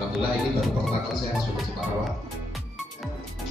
Alhamdulillah ini baru pertama kali saya masuk ke Ciparoa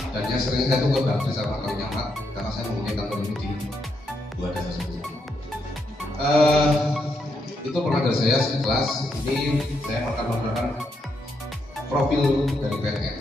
dan yang sering saya tuh berbakti sama Kang Nyamat karena saya mempunyai kantor ini di dua desa tersebut uh, itu pernah dari saya sekelas ini saya akan menggunakan profil dari PNN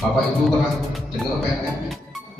Bapak Ibu pernah dengar PNN?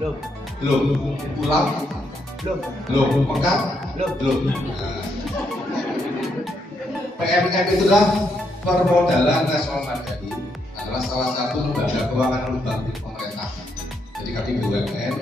Belum. Belum. Pulang? Belum. Belum. Mekar? Belum. Belum. Nah. PNN itulah permodalan nasional madani adalah salah satu lembaga keuangan lembaga milik pemerintah. Jadi kami BUMN.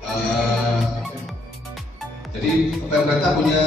Uh, jadi pemerintah punya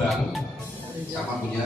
bank sama punya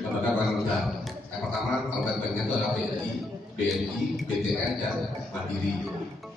lembaga keuangan negara. Yang pertama kalau banknya itu adalah BNI, BNI, BTN dan Mandiri.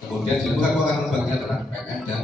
Kemudian di lembaga keuangan banknya adalah PNN dan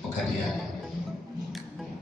Pegadaian.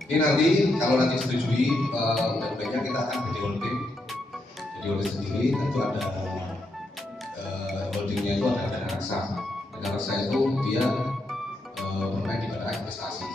Ini nanti kalau nanti disetujui uh, banknya kita akan jadi holding, jadi holding sendiri. Tentu ada uh, holdingnya itu ada dana reksa. Dana reksa itu dia uh, bermain di pada investasi.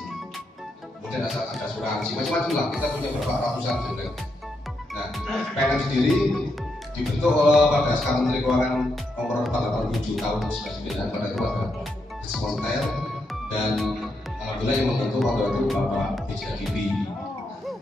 Kemudian ada, ada asuransi, macam-macam lah. Kita punya berapa ratusan holding. Nah, PNM sendiri dibentuk oleh pada SK Menteri Keuangan nomor 487 tahun 99 pada itu ada Montel dan alhamdulillah yang membentuk waktu itu Bapak B.J. Habibie.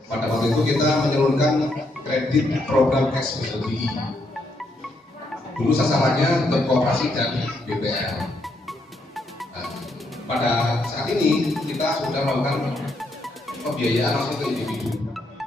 Pada waktu itu kita menurunkan kredit program SBLBI. Dulu sasarannya untuk kooperasi dan BPR. Nah, pada saat ini kita sudah melakukan pembiayaan langsung ke individu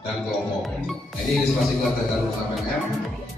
dan kelompok. Nah, ini ilustrasi kegiatan usaha PNM.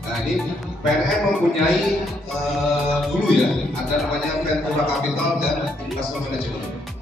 Nah ini PNM mempunyai uh, dulu ya ada namanya Ventura Capital dan Investment Management.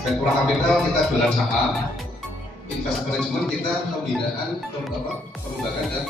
Ventura Capital kita jualan saham, Investment Management kita pembinaan, pengembangan dan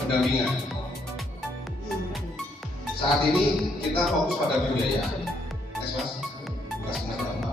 pendampingan. Saat ini kita fokus pada pembiayaan. Yes, mas, bukan apa.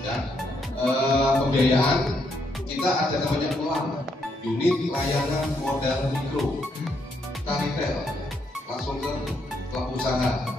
Ya, uh, pembiayaan kita ada namanya ulang unit layanan modal mikro retail langsung ke pelaku usaha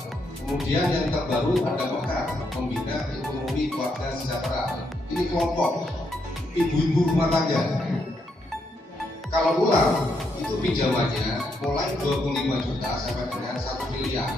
kemudian yang terbaru ada mekar pembina ekonomi keluarga sejahtera. Ini kelompok ibu-ibu rumah tangga. Kalau ulang itu pinjamannya mulai 25 juta sampai dengan 1 miliar.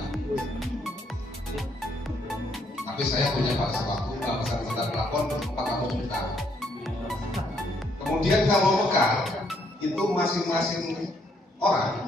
Tapi saya punya batas waktu dalam pesan tentang pelakon 400 juta. Kemudian kalau mekar itu masing-masing orang,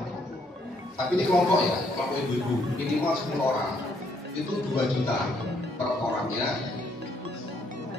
tapi ini kelompok ya, kelompok ibu-ibu minimal 10 orang, itu 2 juta per orangnya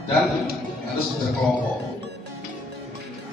dan harus berkelompok,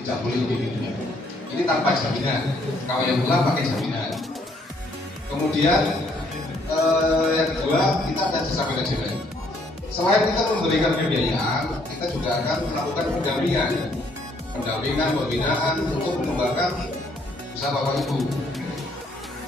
tidak boleh individu. Ini tanpa jaminan. Kalau yang pulang pakai jaminan. Kemudian eh, yang kedua kita ada jasa manajemen. Selain kita memberikan pembiayaan, kita juga akan melakukan pendampingan pendampingan, pembinaan untuk mengembangkan usaha bapak ibu.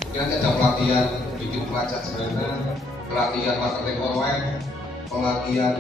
Mungkin ada pelatihan bikin pelacak sederhana, pelatihan marketing online, pelatihan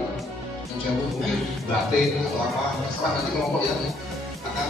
mencoba mungkin batik atau apa, terserah nanti kelompok yang akan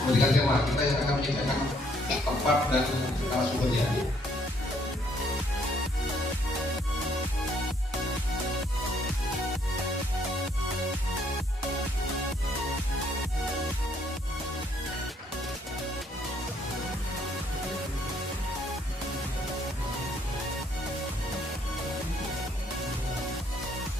memberikan tema kita yang akan menyediakan tempat dan narasumbernya.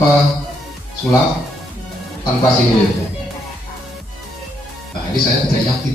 Tanpa sulap tanpa sini nah ini saya tidak yakin.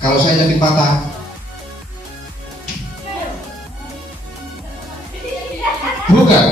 Kalau saya yakin patah bukan?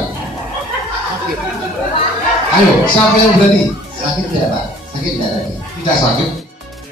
Ayo siapa yang berani? Sakit tidak pak? Sakit tidak tadi tidak sakit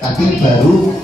tapi baru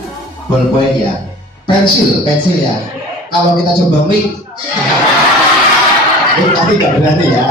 ballpoint ya pensil pensil ya. Kalau kita coba mic tapi nggak berani ya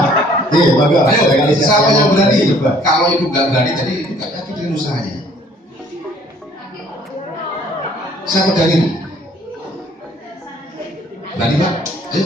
Nih, bagus. ayo siapa yang berani kalau ibu nggak berani jadi ibu nggak yakin usahanya siapa berani berani pak ayo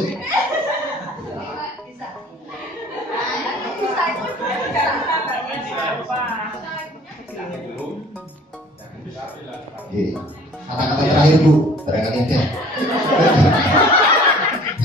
Iya. Kata-kata terakhir bu, barangkali.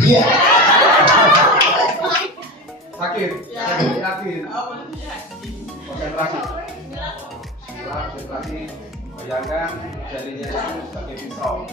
Iya. Sakit sakit yakin konsentrasi konsentrasi bayangkan jarinya itu sebagai pisau.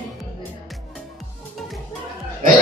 Eh,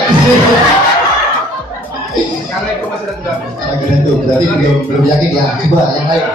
karena itu masih ada Lagi itu berarti belum belum yakin ya. Coba yang lain.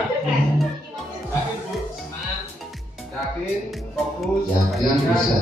yakin fokus Yakin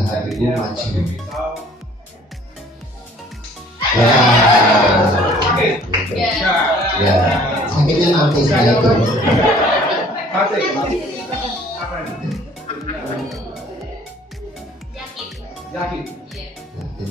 jarinya ibu maju. Ya. Sakit Ya. Sakitnya nanti saya itu. masih apa ini yakin Yakin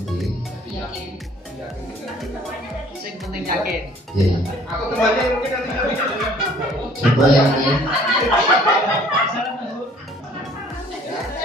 sih. yakin Sing penting yakin. Ya. aku temannya mungkin nanti Coba yang lain.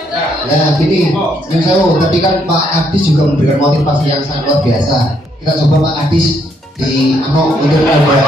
ya Nah gini, yang saya tadi kan Pak Adis juga memberikan motivasi yang sangat luar biasa. Kita coba Pak Adis di ano untuk ada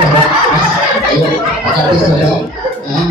coba ayo coba. Nah,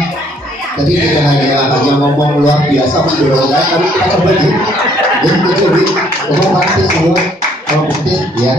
tadi tidak hanya hanya ngomong luar biasa mendorongkan, tapi kita coba di di ngomong Pak Adis dulu. Kalau Adis ya.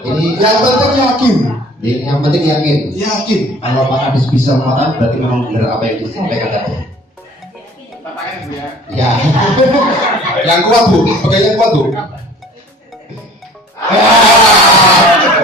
Ini yang penting yakin ini yang penting yakin. yakin Kalau Pak Adis bisa mengatakan berarti memang benar apa yang disampaikan tadi. ya Ya. yang kuat bu yang kuat bu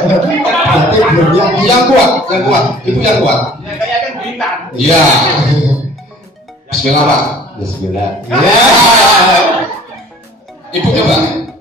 Berarti belum yakin. yang kuat yang kuat. Itu yang kuat. Ya kayak kan bintang. Iya. Bismillah pak. Bismillah. ya ibu coba.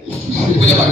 Ibu coba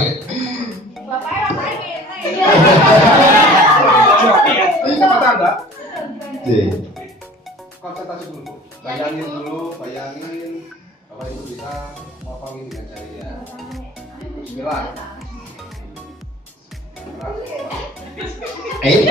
Oke. konsentrasi dulu. Bayangin dulu bayangin. Bahwa itu bisa ngopongin dengan jarinya Bismillah Eh.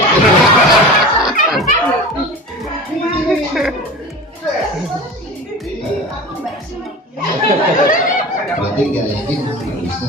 Berarti nggak yakin nggak bisa.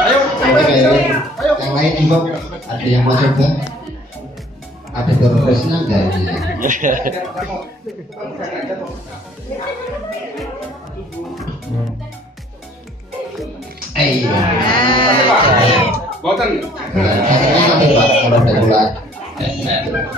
ayo Tapi kayak yang lain juga ada yang mau coba. Ada profesional nggak ini? Eh, iya. Boten. Nah.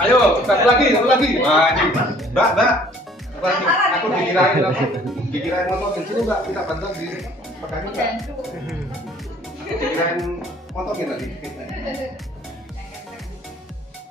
Ayo, satu lagi, satu lagi. Wah, ini. Mbak, Mbak. Aku dikirain apa? Dikirain motor sini, Mbak. Kita bantu di pegangin, Mbak. Dikirain motor kita tadi.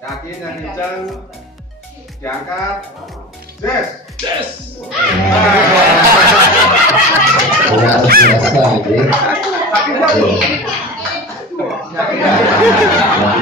Yakin yang kencang. Diangkat. Yes. Yes. Luar biasa Bu.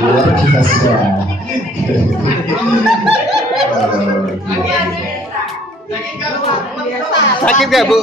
Luar biasa. Sakit nggak bu?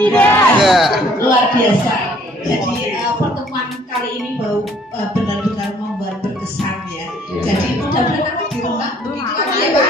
Enggak. luar biasa. Jadi eh, pertemuan kali ini bau eh, benar-benar membuat berkesan ya. Iya. Jadi mudah-mudahan nanti di rumah begitu lagi ya Pak.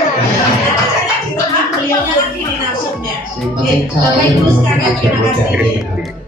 Saya di rumah beliaunya lagi Oke, penting Bapak Ibu sekalian terima kasih.